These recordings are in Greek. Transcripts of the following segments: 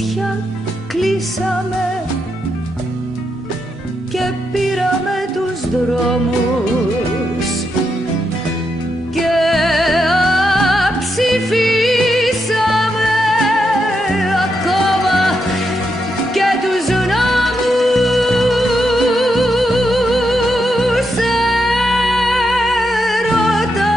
πια κλείσαμε και πήραμε τους δρόμους.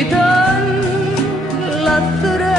ήταν λαθρέα.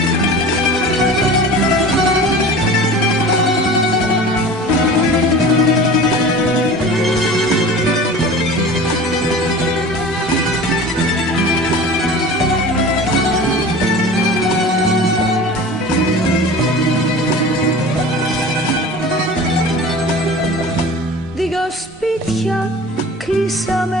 Δύο σπίτια κλείσαμε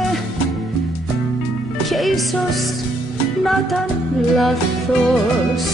ήταν λάθος.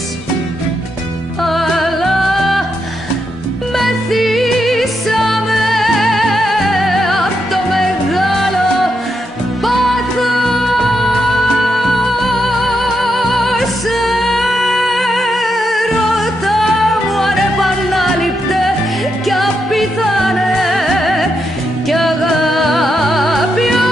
Αλλά μεθύσαμε απ' το μεγάλο πάθος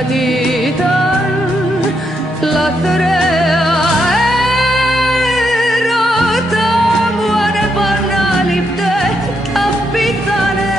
γιατί ήταν λαθρέα έρωτα μου ανεπανάληπτε απίθανε.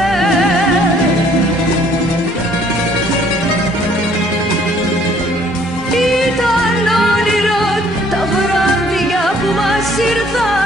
Ήταν όνειρο τα βράδια που μας ήρθαν.